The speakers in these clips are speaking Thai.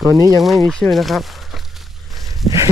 ตัวนี้ยังไม่มีชื่อนะครับ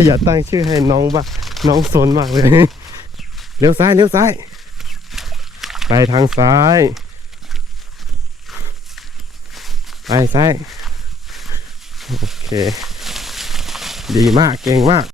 อย่าตั้งชื่อให้น้องบ้าน้องโซนมากเลยเลี้ยวซ้ายเลี้ยวซ้าย ไปทางซ้าย ไปซ้าย โอเค ดีมากเก่งมาก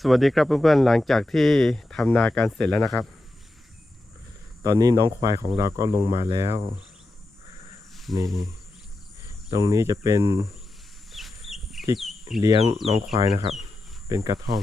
สวัสดีครับเพื่อนๆหลังจากที่ทำนาการเสร็จแล้วนะครับ ตอนนี้น้องควายของเราก็ลงมาแล้ว นี่ ตรงนี้จะเป็นที่เลี้ยงน้องควายนะครับ เป็นกระท่อม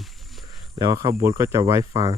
แล้วข้างบนก็จะไว้ฟาง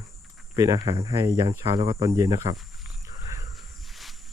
เป็นอาหารให้ยามเช้าแล้วก็ตอนเย็นนะครับ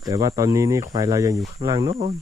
แต่ว่าตอนนี้นี่ควายเรายังอยู่ข้างล่างโน้น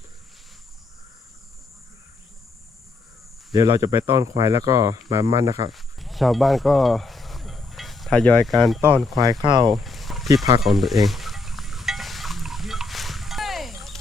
เดี๋ยวเราจะไปต้อนควายแล้วก็มามั่นนะครับ ชาวบ้านก็ทยอยการต้อนควายเข้าที่พักของตัวเอง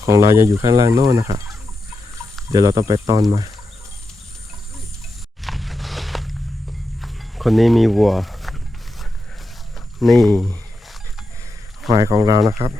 ของเรายังอยู่ข้างล่างโน่นนะครับเดี๋ยวเราต้องไปต้อนมา คนนี้มีวัว นี่ควายของเรานะครับ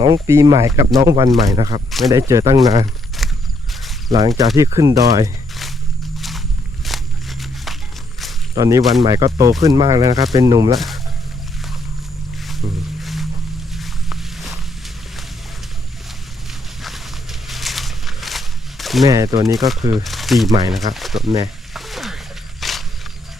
น้องปีใหม่กับน้องวันใหม่นะครับ ไม่ได้เจอตั้งนาน หลังจากที่ขึ้นดอย ตอนนี้วันใหม่ก็โตขึ้นมากแล้วนะครับ เป็นหนุ่มแล้ว แม่ตัวนี้ก็คือปีใหม่นะครับส่วนแม่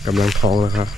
กำลังท้องนะครับ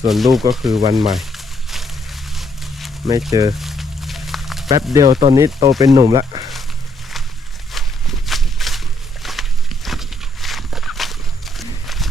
ส่วนลูกก็คือวันใหม่ ไม่เจอ แป๊บเดียวตอนนี้โตเป็นหนุ่มล้ว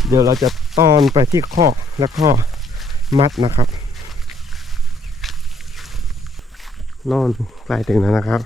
เดี๋ยวเราจะต้อนไปที่คอแล้วก็มัดนะครับ นอนใกล้ถึงแล้วนะครับ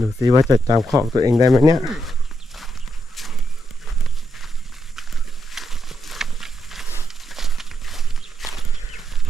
ดูซิว่าจะจำคอกตัวเองได้ไหมเนี่ย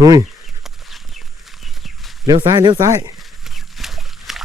หุยเลี้ยวซ้ายเลี้ยวซ้าย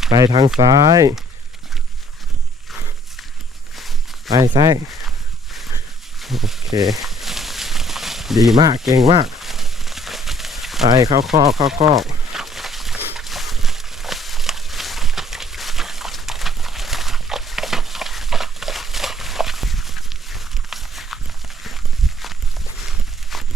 ไปทางซ้าย ไปซ้าย โอเค ดีมากเก่งมาก ไปเข้าคอเข้าคอ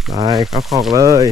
ไปเข้าคอกเลย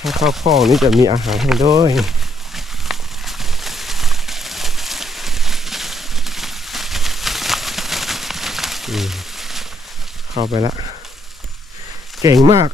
ถ้าเข้าคอกนี่จะมีอาหารให้ด้วยเข้าไปละ เก่งมาก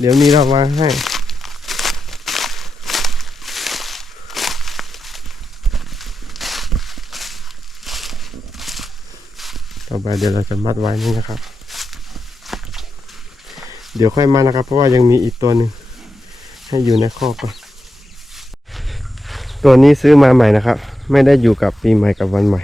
เดี๋ยวนี้เรามาให้ ต่อไปเดี๋ยวเราจะมัดไว้นี่นะครับ เดี๋ยวค่อยมานะครับ เพราะว่ายังมีอีกตัวหนึ่งให้อยู่ในคอกก่อนตัวนี้ซื้อมาใหม่นะครับ ไม่ได้อยู่กับปีใหม่กับวันใหม่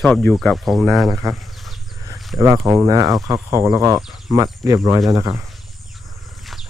ชอบอยู่กับของน้านะครับ แต่ว่าของน้าเอาเข้าคอกแล้วก็มัดเรียบร้อยแล้วนะครับ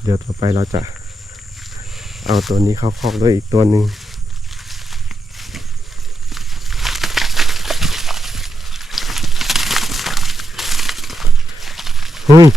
เดี๋ยวต่อไปเราจะ เอาตัวนี้เข้าคอกด้วยอีกตัวหนึ่ง เฮ้ย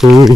เฮ้ย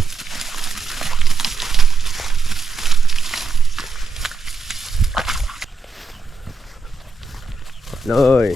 เลย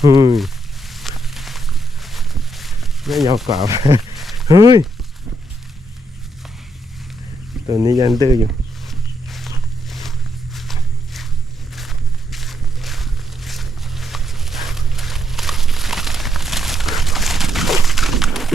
เฮ้ยไ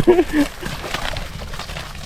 ม่ยอมกล่าว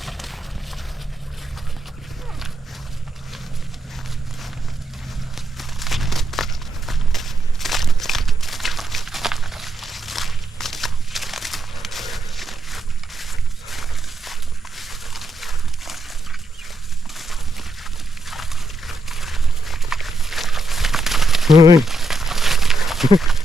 เฮ้ย ตัวนี้ยังดื้ออยู่ เฮ้ย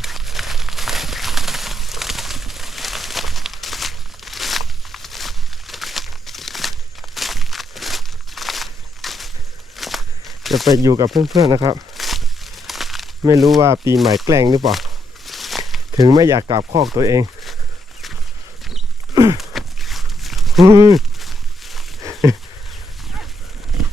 จะไปอยู่กับเพื่อนๆนะครับ ไม่รู้ว่าปีใหม่แกล้งหรือเปล่า ถึงไม่อยากกลับคอกตัวเอง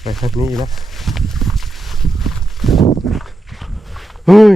ไปทางนี้แล้วเฮ้ย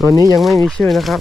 ตัวนี้ยังไม่มีชื่อนะครับ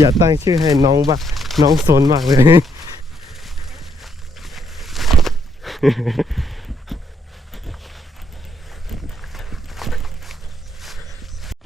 อย่าตั้งชื่อให้น้องบ้าน้องโซนมากเลย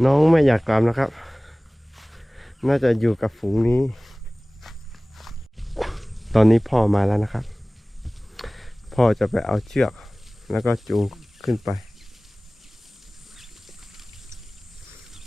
น้องไม่อยากกลับนะครับ น่าจะอยู่กับฝูงนี้ ตอนนี้พ่อมาแล้วนะครับ พ่อจะไปเอาเชือก แล้วก็จูงขึ้นไป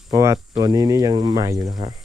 เพราะว่าตัวนี้นี่ยังใหม่อยู่นะครับ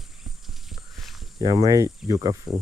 ยังไม่อยู่กับฝูง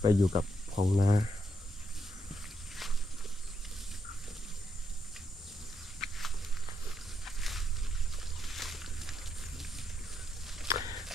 ไปอยู่กับของน้า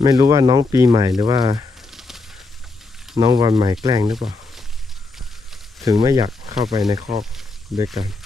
ไม่รู้ว่าน้องปีใหม่หรือว่า น้องวันใหม่แกล้งหรือเปล่า ถึงไม่อยากเข้าไปในคอกด้วยกัน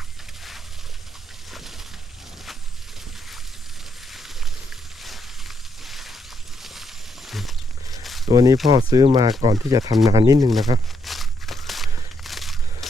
ตัวนี้พ่อซื้อมาก่อนที่จะทำนานนิดนึงนะครับ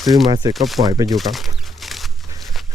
ซื้อมาเสร็จก็ปล่อยไปอยู่กับ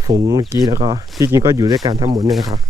ฝูงเมื่อกี้แล้วก็ที่จริงก็อยู่ด้วยกันทั้งหมดเนี่ยนะครับ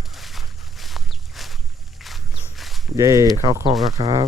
เย่เข้าคอกแล้วครับ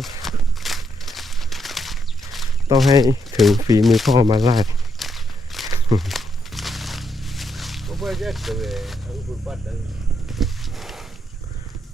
ต้องให้ถึงฝีมือพ่อมาไล่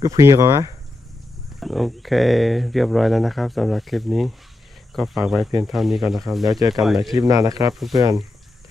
ก็เพลียก่อนวะ โอเค เรียบร้อยแล้วนะครับสำหรับคลิปนี้ ก็ฝากไว้เพียงเท่านี้ก่อนนะครับ แล้วเจอกันใหม่คลิปหน้านะครับเพื่อนๆ